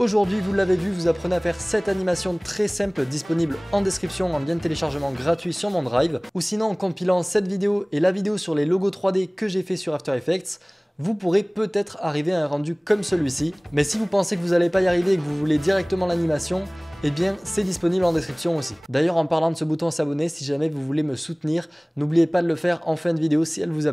Aujourd'hui, vous l'avez vu, vous apprenez à faire cette animation très simple disponible en description en lien de téléchargement gratuit sur mon drive ou sinon en compilant cette vidéo et la vidéo sur les logos 3D que j'ai fait sur After Effects vous pourrez peut-être arriver à un rendu comme celui-ci. Mais si vous pensez que vous n'allez pas y arriver et que vous voulez directement l'animation, eh bien c'est disponible en description aussi. D'ailleurs en parlant de ce bouton s'abonner, si jamais vous voulez me soutenir, n'oubliez pas de le faire en fin de vidéo si elle vous a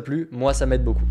plu, moi ça m'aide beaucoup.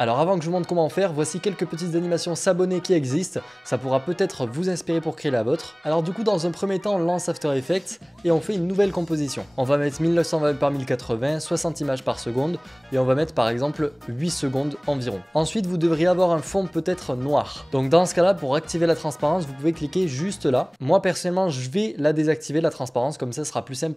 Alors avant que je vous montre comment faire, voici quelques petites animations s'abonner qui existent, ça pourra peut-être vous inspirer pour créer la vôtre. Alors du coup dans un premier temps on lance After Effects et on fait une nouvelle composition. On va mettre 1920 par 1080, 60 images par seconde et on va mettre par exemple 8 secondes environ. Ensuite vous devriez avoir un fond peut-être noir. Donc dans ce cas là pour activer la transparence vous pouvez cliquer juste là. Moi personnellement je vais la désactiver la transparence comme ça sera plus simple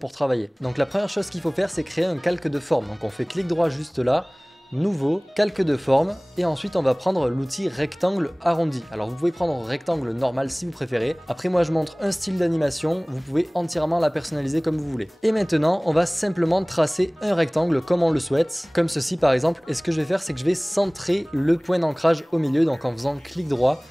pour travailler. Donc la première chose qu'il faut faire c'est créer un calque de forme. Donc on fait clic droit juste là nouveau, calque de forme, et ensuite on va prendre l'outil rectangle arrondi. Alors vous pouvez prendre rectangle normal si vous préférez. Après moi je montre un style d'animation, vous pouvez entièrement la personnaliser comme vous voulez. Et maintenant on va simplement tracer un rectangle comme on le souhaite, comme ceci par exemple. Et ce que je vais faire c'est que je vais centrer le point d'ancrage au milieu, donc en faisant clic droit,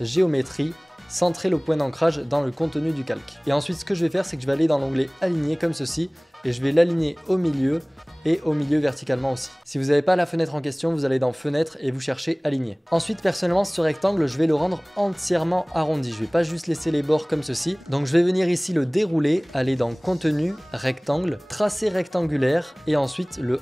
géométrie, centrer le point d'ancrage dans le contenu du calque. Et ensuite ce que je vais faire c'est que je vais aller dans l'onglet aligner comme ceci, et je vais l'aligner au milieu et au milieu verticalement aussi. Si vous n'avez pas la fenêtre en question, vous allez dans fenêtre et vous cherchez aligner. Ensuite, personnellement, ce rectangle, je vais le rendre entièrement arrondi. Je vais pas juste laisser les bords comme ceci. Donc je vais venir ici le dérouler, aller dans contenu, rectangle, tracé rectangulaire et ensuite le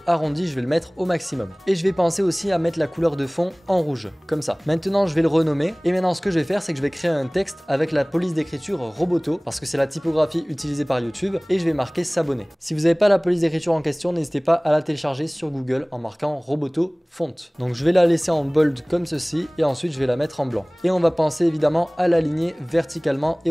arrondi, je vais le mettre au maximum. Et je vais penser aussi à mettre la couleur de fond en rouge, comme ça. Maintenant, je vais le renommer et maintenant ce que je vais faire, c'est que je vais créer un texte avec la police d'écriture Roboto parce que c'est la typographie utilisée par YouTube et je vais marquer s'abonner. Si vous n'avez pas la police d'écriture en question, n'hésitez pas à la télécharger sur Google en marquant Roboto Font. Donc je vais la laisser en bold comme ceci et ensuite je vais la mettre en blanc. Et on va penser évidemment à l'aligner verticalement et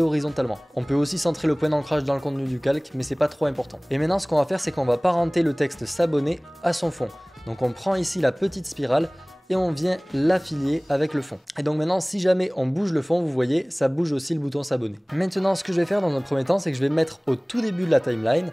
horizontalement. On peut aussi centrer le point d'ancrage dans le contenu du calque mais c'est pas trop important. Et maintenant ce qu'on va faire c'est qu'on va parenter le texte s'abonner à son fond. Donc on prend ici la petite spirale et on vient l'affilier avec le fond. Et donc maintenant, si jamais on bouge le fond, vous voyez, ça bouge aussi le bouton s'abonner. Maintenant, ce que je vais faire dans un premier temps, c'est que je vais mettre au tout début de la timeline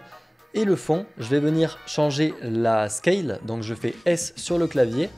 et le fond, je vais venir changer la scale, donc je fais S sur le clavier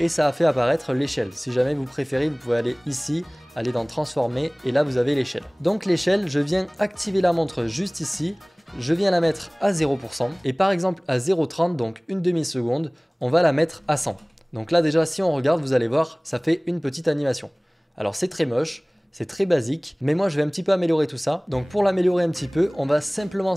et ça a fait apparaître l'échelle. Si jamais vous préférez, vous pouvez aller ici, aller dans transformer et là vous avez l'échelle. Donc l'échelle, je viens activer la montre juste ici, je viens la mettre à 0% et par exemple à 0,30, donc une demi-seconde, on va la mettre à 100. Donc là déjà, si on regarde, vous allez voir, ça fait une petite animation. Alors c'est très moche, c'est très basique, mais moi je vais un petit peu améliorer tout ça. Donc pour l'améliorer un petit peu, on va simplement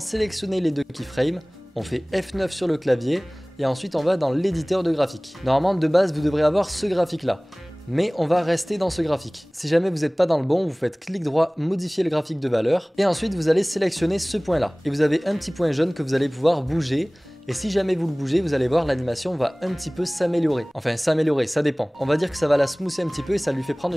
sélectionner les deux keyframes, on fait F9 sur le clavier, et ensuite on va dans l'éditeur de graphique. Normalement de base vous devrez avoir ce graphique là. Mais on va rester dans ce graphique. Si jamais vous n'êtes pas dans le bon, vous faites clic droit, modifier le graphique de valeur, et ensuite vous allez sélectionner ce point là. Et vous avez un petit point jaune que vous allez pouvoir bouger, et si jamais vous le bougez, vous allez voir l'animation va un petit peu s'améliorer. Enfin s'améliorer, ça dépend. On va dire que ça va la smoother un petit peu et ça lui fait prendre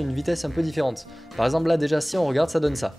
une vitesse un peu différente. Par exemple là déjà si on regarde ça donne ça.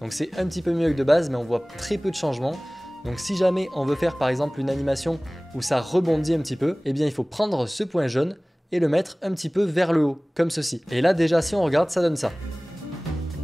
Donc c'est un petit peu mieux que de base mais on voit très peu de changements. Donc si jamais on veut faire par exemple une animation où ça rebondit un petit peu, eh bien il faut prendre ce point jaune et le mettre un petit peu vers le haut, comme ceci. Et là déjà si on regarde ça donne ça.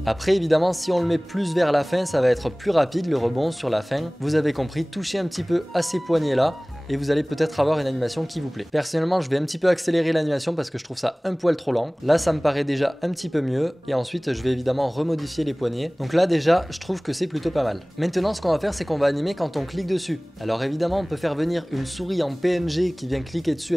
Après évidemment si on le met plus vers la fin ça va être plus rapide le rebond sur la fin. Vous avez compris, touchez un petit peu à ces poignets là et vous allez peut-être avoir une animation qui vous plaît. Personnellement, je vais un petit peu accélérer l'animation parce que je trouve ça un poil trop lent. Là, ça me paraît déjà un petit peu mieux et ensuite, je vais évidemment remodifier les poignets. Donc là, déjà, je trouve que c'est plutôt pas mal. Maintenant, ce qu'on va faire, c'est qu'on va animer quand on clique dessus. Alors évidemment, on peut faire venir une souris en PNG qui vient cliquer dessus,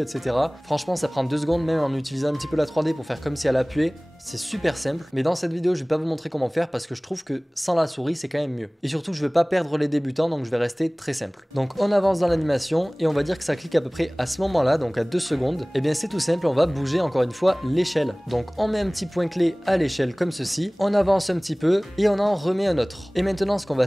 etc. Franchement, ça prend deux secondes même en utilisant un petit peu la 3D pour faire comme si elle appuyait. C'est super simple, mais dans cette vidéo, je vais pas vous montrer comment faire parce que je trouve que sans la souris, c'est quand même mieux. Et surtout, je veux pas perdre les débutants, donc je vais rester très simple. Donc on avance dans l'animation et on va dire que ça clique à peu près à ce moment-là, donc à 2 secondes. Et eh bien c'est tout simple, on va bouger encore une fois l'échelle. Donc on met un petit point clé à l'échelle comme ceci, on avance un petit peu et on en remet un autre. Et maintenant, ce qu'on va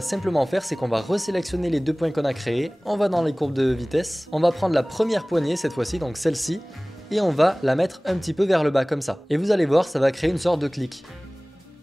simplement faire, c'est qu'on va resélectionner les deux points qu'on a créés, on va dans les courbes de vitesse, on va prendre la première poignée cette fois-ci, donc celle-ci, et on va la mettre un petit peu vers le bas comme ça. Et vous allez voir, ça va créer une sorte de clic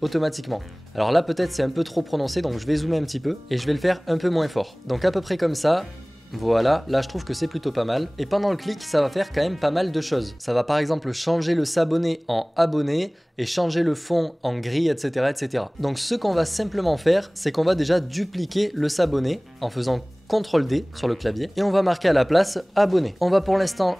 automatiquement. Alors là peut-être c'est un peu trop prononcé donc je vais zoomer un petit peu et je vais le faire un peu moins fort. Donc à peu près comme ça, voilà, là je trouve que c'est plutôt pas mal. Et pendant le clic, ça va faire quand même pas mal de choses. Ça va par exemple changer le s'abonner en abonné et changer le fond en gris, etc. etc. Donc ce qu'on va simplement faire, c'est qu'on va déjà dupliquer le s'abonner en faisant CTRL D sur le clavier et on va marquer à la place abonné. On va pour l'instant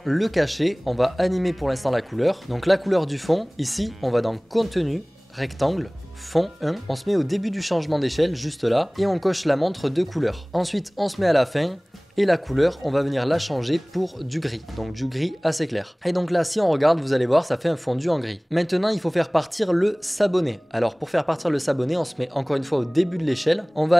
le cacher, on va animer pour l'instant la couleur. Donc la couleur du fond, ici on va dans contenu, rectangle, fond 1, on se met au début du changement d'échelle, juste là, et on coche la montre de couleur. Ensuite, on se met à la fin, et la couleur, on va venir la changer pour du gris, donc du gris assez clair. Et donc là, si on regarde, vous allez voir, ça fait un fondu en gris. Maintenant, il faut faire partir le s'abonner. Alors pour faire partir le s'abonner, on se met encore une fois au début de l'échelle. On va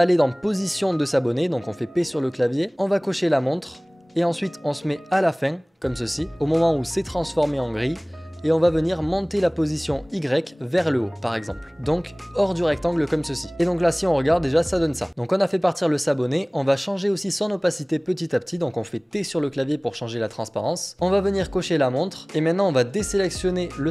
aller dans position de s'abonner, donc on fait P sur le clavier. On va cocher la montre, et ensuite on se met à la fin, comme ceci, au moment où c'est transformé en gris et on va venir monter la position Y vers le haut par exemple. Donc hors du rectangle comme ceci. Et donc là si on regarde déjà ça donne ça. Donc on a fait partir le s'abonner, on va changer aussi son opacité petit à petit, donc on fait T sur le clavier pour changer la transparence. On va venir cocher la montre et maintenant on va désélectionner le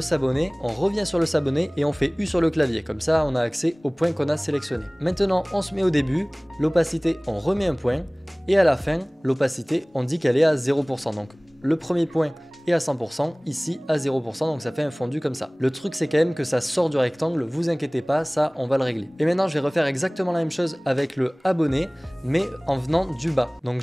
s'abonner, on revient sur le s'abonner et on fait U sur le clavier, comme ça on a accès au point qu'on a sélectionné. Maintenant on se met au début, l'opacité on remet un point et à la fin l'opacité on dit qu'elle est à 0%. Donc le premier point et à 100%, ici à 0%, donc ça fait un fondu comme ça. Le truc c'est quand même que ça sort du rectangle, vous inquiétez pas, ça on va le régler. Et maintenant je vais refaire exactement la même chose avec le abonné, mais en venant du bas. Donc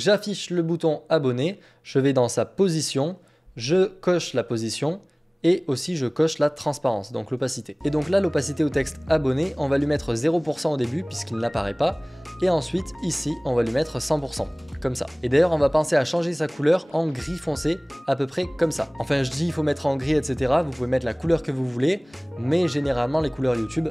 j'affiche le bouton abonné, je vais dans sa position, je coche la position, et aussi je coche la transparence, donc l'opacité. Et donc là, l'opacité au texte abonné, on va lui mettre 0% au début puisqu'il n'apparaît pas. Et ensuite, ici, on va lui mettre 100%, comme ça. Et d'ailleurs, on va penser à changer sa couleur en gris foncé, à peu près comme ça. Enfin, je dis il faut mettre en gris, etc. Vous pouvez mettre la couleur que vous voulez, mais généralement, les couleurs YouTube,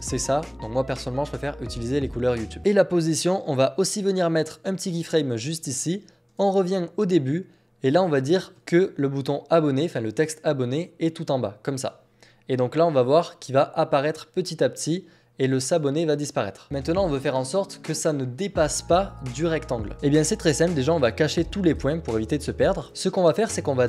c'est ça. Donc moi, personnellement, je préfère utiliser les couleurs YouTube. Et la position, on va aussi venir mettre un petit keyframe juste ici. On revient au début et là, on va dire que le bouton abonné, enfin le texte abonné, est tout en bas, comme ça. Et donc là, on va voir qu'il va apparaître petit à petit et le s'abonner va disparaître. Maintenant, on veut faire en sorte que ça ne dépasse pas du rectangle. Et eh bien, c'est très simple. Déjà, on va cacher tous les points pour éviter de se perdre. Ce qu'on va faire, c'est qu'on va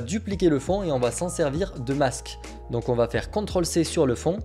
dupliquer le fond et on va s'en servir de masque. Donc, on va faire CTRL-C sur le fond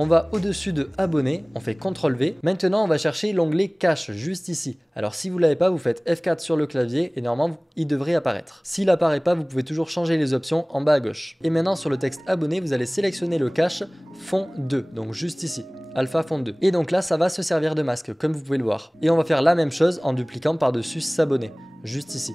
on va au-dessus de abonner, on fait CTRL V. Maintenant, on va chercher l'onglet cache juste ici. Alors si vous ne l'avez pas, vous faites F4 sur le clavier et normalement, il devrait apparaître. S'il n'apparaît pas, vous pouvez toujours changer les options en bas à gauche. Et maintenant, sur le texte abonné, vous allez sélectionner le cache fond 2, donc juste ici alpha fond 2. Et donc là, ça va se servir de masque, comme vous pouvez le voir. Et on va faire la même chose en dupliquant par-dessus s'abonner, juste ici.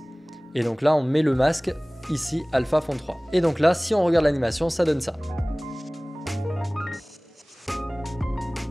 Et donc là, on met le masque ici, alpha fond 3. Et donc là, si on regarde l'animation, ça donne ça.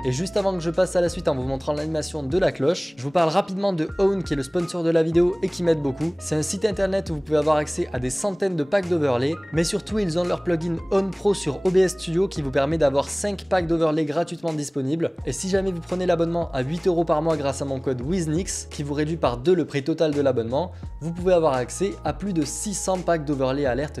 Et juste avant que je passe à la suite en vous montrant l'animation de la cloche, je vous parle rapidement de Own qui est le sponsor de la vidéo et qui m'aide beaucoup. C'est un site internet où vous pouvez avoir accès à des centaines de packs d'overlay, mais surtout ils ont leur plugin Own Pro sur OBS Studio qui vous permet d'avoir 5 packs d'overlay gratuitement disponibles. Et si jamais vous prenez l'abonnement à 8 euros par mois grâce à mon code WIZNIX qui vous réduit par 2 le prix total de l'abonnement, vous pouvez avoir accès à plus de 600 packs d'overlay alerte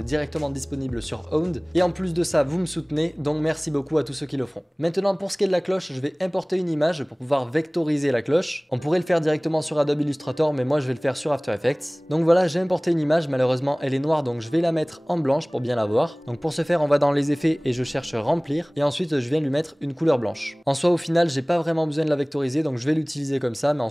directement disponibles sur Owned. Et en plus de ça, vous me soutenez, donc merci beaucoup à tous ceux qui le font. Maintenant pour ce qui est de la je vais importer une image pour pouvoir vectoriser la cloche. On pourrait le faire directement sur Adobe Illustrator, mais moi je vais le faire sur After Effects. Donc voilà, j'ai importé une image, malheureusement elle est noire, donc je vais la mettre en blanche pour bien la voir. Donc pour ce faire, on va dans les effets et je cherche remplir, et ensuite je viens lui mettre une couleur blanche. En soi, au final, j'ai pas vraiment besoin de la vectoriser, donc je vais l'utiliser comme ça, mais en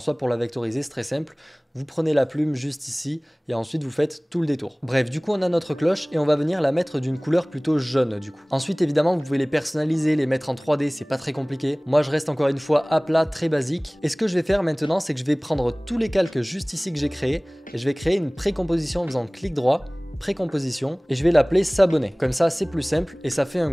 soi, pour la vectoriser, c'est très simple. Vous prenez la plume juste ici, et ensuite vous faites tout le détour. Bref, du coup, on a notre cloche, et on va venir la mettre d'une couleur plutôt jaune, du coup. Ensuite, évidemment, vous pouvez les personnaliser, les mettre en 3D, c'est pas très compliqué. Moi, je reste encore une fois à plat, très basique. Et ce que je vais faire maintenant, c'est que je vais prendre tous les calques juste ici que j'ai créés et je vais créer une précomposition en faisant clic droit précomposition et je vais l'appeler s'abonner. Comme ça, c'est plus simple et ça fait un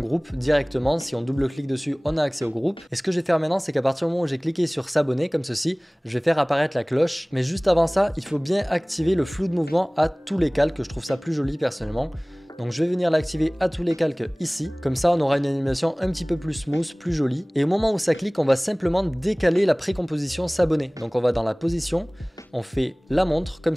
groupe directement. Si on double-clique dessus, on a accès au groupe. Et ce que je vais faire maintenant, c'est qu'à partir du moment où j'ai cliqué sur s'abonner comme ceci, je vais faire apparaître la cloche. Mais juste avant ça, il faut bien activer le flou de mouvement à tous les calques. Je trouve ça plus joli personnellement. Donc je vais venir l'activer à tous les calques ici. Comme ça, on aura une animation un petit peu plus smooth, plus jolie. Et au moment où ça clique, on va simplement décaler la précomposition s'abonner. Donc on va dans la position, on fait la montre comme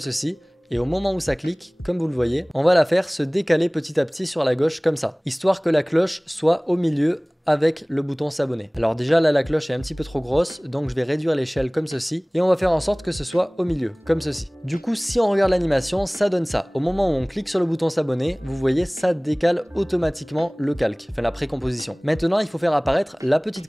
ceci. Et au moment où ça clique, comme vous le voyez, on va la faire se décaler petit à petit sur la gauche comme ça, histoire que la cloche soit au milieu avec le bouton s'abonner. Alors déjà là la cloche est un petit peu trop grosse donc je vais réduire l'échelle comme ceci et on va faire en sorte que ce soit au milieu comme ceci. Du coup si on regarde l'animation ça donne ça. Au moment où on clique sur le bouton s'abonner vous voyez ça décale automatiquement le calque, enfin la précomposition. Maintenant il faut faire apparaître la petite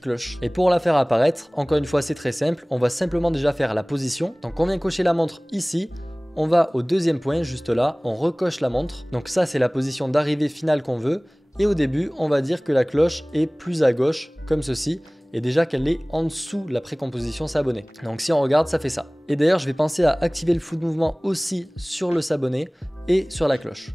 cloche et pour la faire apparaître encore une fois c'est très simple on va simplement déjà faire la position. Donc on vient cocher la montre ici on va au deuxième point juste là, on recoche la montre. Donc ça c'est la position d'arrivée finale qu'on veut et au début, on va dire que la cloche est plus à gauche, comme ceci. et déjà qu'elle est en dessous la précomposition s'abonner. Donc si on regarde, ça fait ça. Et d'ailleurs, je vais penser à activer le flou de mouvement aussi sur le s'abonner et sur la cloche,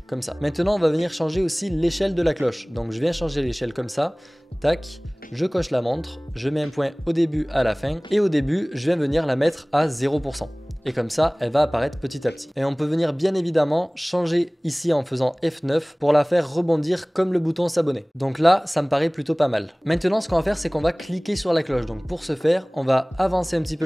comme ça. Maintenant, on va venir changer aussi l'échelle de la cloche. Donc je viens changer l'échelle comme ça, tac, je coche la montre, je mets un point au début, à la fin, et au début, je viens venir la mettre à 0% et comme ça elle va apparaître petit à petit. Et on peut venir bien évidemment changer ici en faisant F9 pour la faire rebondir comme le bouton s'abonner. Donc là ça me paraît plutôt pas mal. Maintenant ce qu'on va faire c'est qu'on va cliquer sur la cloche. Donc pour ce faire on va avancer un petit peu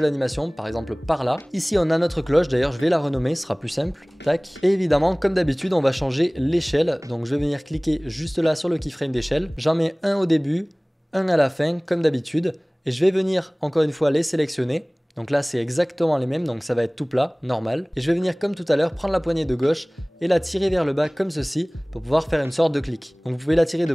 l'animation par exemple par là. Ici on a notre cloche d'ailleurs je vais la renommer ce sera plus simple. Tac. Et évidemment comme d'habitude on va changer l'échelle. Donc je vais venir cliquer juste là sur le keyframe d'échelle. J'en mets un au début, un à la fin comme d'habitude. Et je vais venir encore une fois les sélectionner donc là, c'est exactement les mêmes, donc ça va être tout plat, normal. Et je vais venir comme tout à l'heure, prendre la poignée de gauche et la tirer vers le bas comme ceci pour pouvoir faire une sorte de clic. Donc vous pouvez la tirer de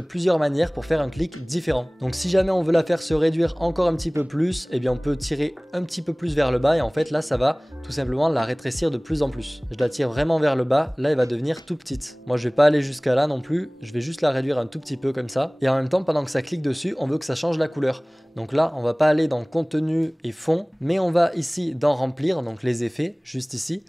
plusieurs manières pour faire un clic différent. Donc si jamais on veut la faire se réduire encore un petit peu plus, eh bien on peut tirer un petit peu plus vers le bas et en fait là, ça va tout simplement la rétrécir de plus en plus. Je la tire vraiment vers le bas, là elle va devenir tout petite. Moi je vais pas aller jusqu'à là non plus, je vais juste la réduire un tout petit peu comme ça. Et en même temps, pendant que ça clique dessus, on veut que ça change la couleur. Donc là, on va pas aller dans contenu et fond, mais on va ici dans remplir, donc les effets, juste ici.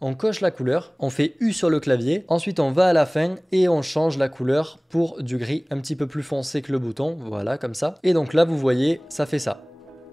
On coche la couleur, on fait U sur le clavier, ensuite on va à la fin et on change la couleur pour du gris un petit peu plus foncé que le bouton, voilà comme ça. Et donc là vous voyez, ça fait ça.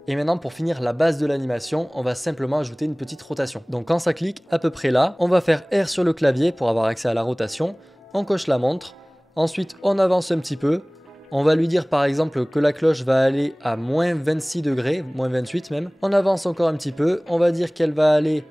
Et maintenant pour finir la base de l'animation, on va simplement ajouter une petite rotation. Donc quand ça clique à peu près là, on va faire R sur le clavier pour avoir accès à la rotation, on coche la montre, ensuite on avance un petit peu, on va lui dire par exemple que la cloche va aller à moins 26 degrés, moins 28 même. On avance encore un petit peu, on va dire qu'elle va aller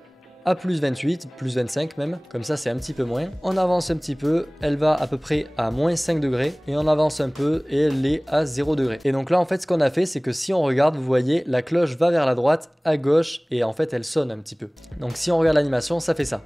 à plus 28, plus 25 même, comme ça c'est un petit peu moins. On avance un petit peu, elle va à peu près à moins 5 degrés, et on avance un peu et elle est à 0 degré. Et donc là en fait ce qu'on a fait c'est que si on regarde, vous voyez, la cloche va vers la droite, à gauche, et en fait elle sonne un petit peu. Donc si on regarde l'animation, ça fait ça.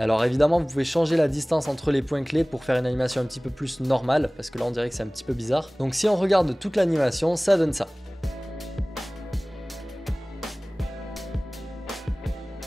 Alors évidemment, vous pouvez changer la distance entre les points clés pour faire une animation un petit peu plus normale, parce que là on dirait que c'est un petit peu bizarre. Donc si on regarde toute l'animation, ça donne ça.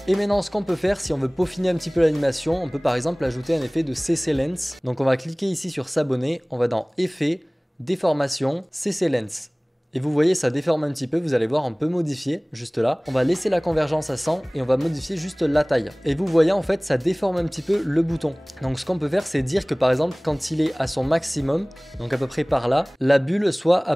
Et maintenant, ce qu'on peut faire, si on veut peaufiner un petit peu l'animation, on peut par exemple ajouter un effet de CC Lens. Donc on va cliquer ici sur s'abonner, on va dans Effets, Déformation, CC Lens. Et vous voyez, ça déforme un petit peu, vous allez voir, on peut modifier juste là. On va laisser la convergence à 100 et on va modifier juste la taille. Et vous voyez, en fait, ça déforme un petit peu le bouton. Donc ce qu'on peut faire, c'est dire que par exemple, quand il est à son maximum, donc à peu près par là, la bulle soit à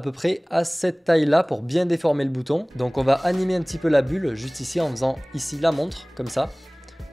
peu près à cette taille-là pour bien déformer le bouton. Donc on va animer un petit peu la bulle juste ici en faisant ici la montre, comme ça.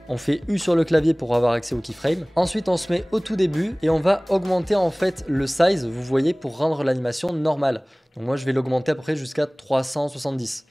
On fait U sur le clavier pour avoir accès au keyframe. Ensuite, on se met au tout début et on va augmenter en fait le size, vous voyez, pour rendre l'animation normale. Donc moi, je vais l'augmenter à peu près jusqu'à 370.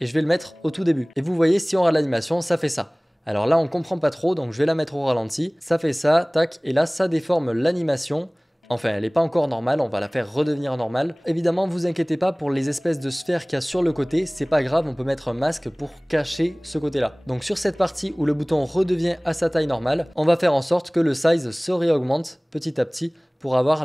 Et je vais le mettre au tout début. Et vous voyez, si on regarde l'animation, ça fait ça. Alors là, on comprend pas trop, donc je vais la mettre au ralenti. Ça fait ça, tac, et là, ça déforme l'animation. Enfin, elle n'est pas encore normale, on va la faire redevenir normale. Évidemment, vous inquiétez pas pour les espèces de sphères qu'il y a sur le côté, c'est pas grave, on peut mettre un masque pour cacher ce côté-là. Donc sur cette partie où le bouton redevient à sa taille normale, on va faire en sorte que le size se réaugmente petit à petit pour avoir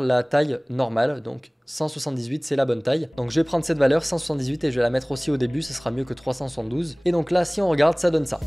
la taille normale, donc 178 c'est la bonne taille. Donc je vais prendre cette valeur 178 et je vais la mettre aussi au début, ce sera mieux que 372. Et donc là si on regarde ça donne ça.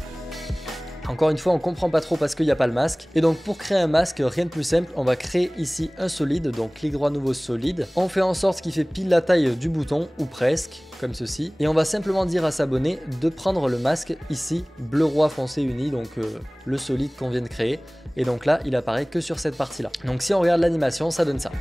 Encore une fois, on comprend pas trop parce qu'il n'y a pas le masque. Et donc pour créer un masque, rien de plus simple, on va créer ici un solide, donc clic droit nouveau solide. On fait en sorte qu'il fait pile la taille du bouton, ou presque, comme ceci. Et on va simplement dire à s'abonner de prendre le masque ici, bleu roi foncé uni, donc euh, le solide qu'on vient de créer. Et donc là, il apparaît que sur cette partie-là. Donc si on regarde l'animation, ça donne ça.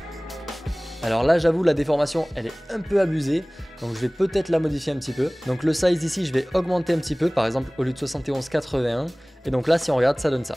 Alors là, j'avoue, la déformation, elle est un peu abusée. Donc je vais peut-être la modifier un petit peu. Donc le size ici, je vais augmenter un petit peu. Par exemple, au lieu de 71,81. Et donc là, si on regarde, ça donne ça.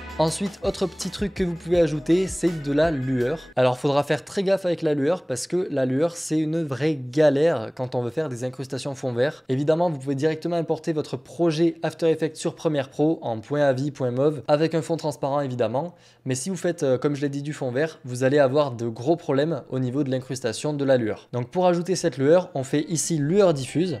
Ensuite, autre petit truc que vous pouvez ajouter, c'est de la lueur. Alors, il faudra faire très gaffe avec la lueur parce que la lueur, c'est une vraie galère quand on veut faire des incrustations fond vert. Évidemment, vous pouvez directement importer votre projet After Effects sur Premiere Pro en .avi, .mov avec un fond transparent évidemment. Mais si vous faites, euh, comme je l'ai dit, du fond vert, vous allez avoir de gros problèmes au niveau de l'incrustation de la lueur. Donc, pour ajouter cette lueur, on fait ici lueur diffuse.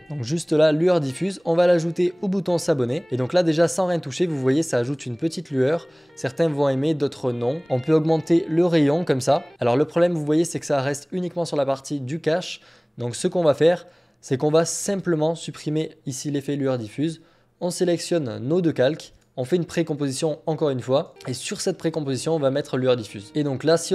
Donc, juste là, lueur diffuse, on va l'ajouter au bouton s'abonner. Et donc là, déjà, sans rien toucher, vous voyez, ça ajoute une petite lueur. Certains vont aimer, d'autres non. On peut augmenter le rayon comme ça. Alors le problème, vous voyez, c'est que ça reste uniquement sur la partie du cache. Donc ce qu'on va faire, c'est qu'on va simplement supprimer ici l'effet lueur diffuse. On sélectionne nos deux calques. On fait une précomposition encore une fois et sur cette précomposition on va mettre lueur diffuse. Et donc là si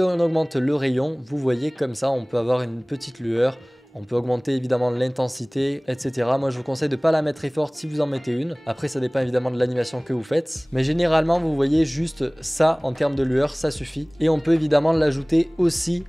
on augmente le rayon, vous voyez comme ça on peut avoir une petite lueur On peut augmenter évidemment l'intensité, etc. Moi je vous conseille de ne pas la mettre très forte si vous en mettez une. Après ça dépend évidemment de l'animation que vous faites. Mais généralement vous voyez juste ça en termes de lueur, ça suffit. Et on peut évidemment l'ajouter aussi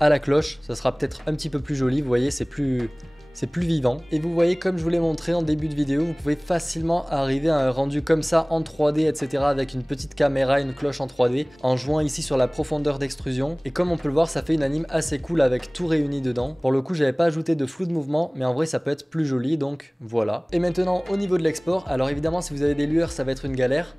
à la cloche. Ça sera peut-être un petit peu plus joli. Vous voyez c'est plus c'est plus vivant. Et vous voyez, comme je vous l'ai montré en début de vidéo, vous pouvez facilement arriver à un rendu comme ça en 3D, etc. avec une petite caméra, une cloche en 3D, en jouant ici sur la profondeur d'extrusion. Et comme on peut le voir, ça fait une anime assez cool avec tout réuni dedans. Pour le coup, j'avais pas ajouté de flou de mouvement, mais en vrai, ça peut être plus joli, donc voilà. Et maintenant, au niveau de l'export, alors évidemment, si vous avez des lueurs, ça va être une galère.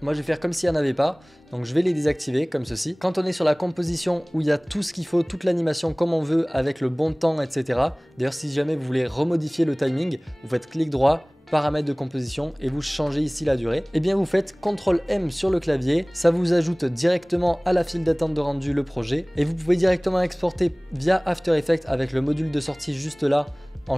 Moi, je vais faire comme s'il n'y en avait pas. Donc je vais les désactiver comme ceci. Quand on est sur la composition où il y a tout ce qu'il faut, toute l'animation comme on veut, avec le bon temps, etc. D'ailleurs, si jamais vous voulez remodifier le timing, vous faites clic droit, paramètres de composition et vous changez ici la durée, et eh bien vous faites CTRL M sur le clavier, ça vous ajoute directement à la file d'attente de rendu le projet et vous pouvez directement exporter via After Effects avec le module de sortie juste là en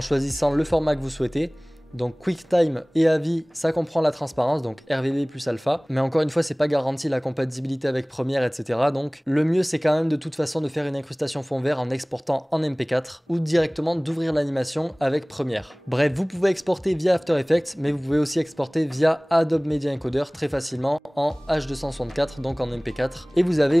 choisissant le format que vous souhaitez donc QuickTime et AVI, ça comprend la transparence, donc RVB plus alpha. Mais encore une fois, c'est pas garanti la compatibilité avec Premiere, etc. Donc le mieux, c'est quand même de toute façon de faire une incrustation fond vert en exportant en MP4 ou directement d'ouvrir l'animation avec Premiere. Bref, vous pouvez exporter via After Effects, mais vous pouvez aussi exporter via Adobe Media Encoder très facilement en H264, donc en MP4, et vous avez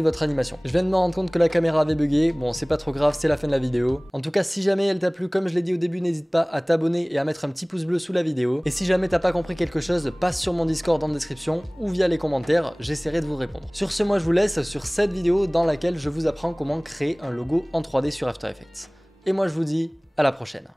votre animation. Je viens de me rendre compte que la caméra avait bugué. Bon, c'est pas trop grave, c'est la fin de la vidéo. En tout cas, si jamais elle t'a plu, comme je l'ai dit au début, n'hésite pas à t'abonner et à mettre un petit pouce bleu la vidéo. Et si jamais t'as pas compris quelque chose, passe sur mon Discord en description ou via les commentaires, j'essaierai de vous répondre. Sur ce, moi je vous laisse sur cette vidéo dans laquelle je vous apprends comment créer un logo en 3D sur After Effects. Et moi je vous dis à la prochaine.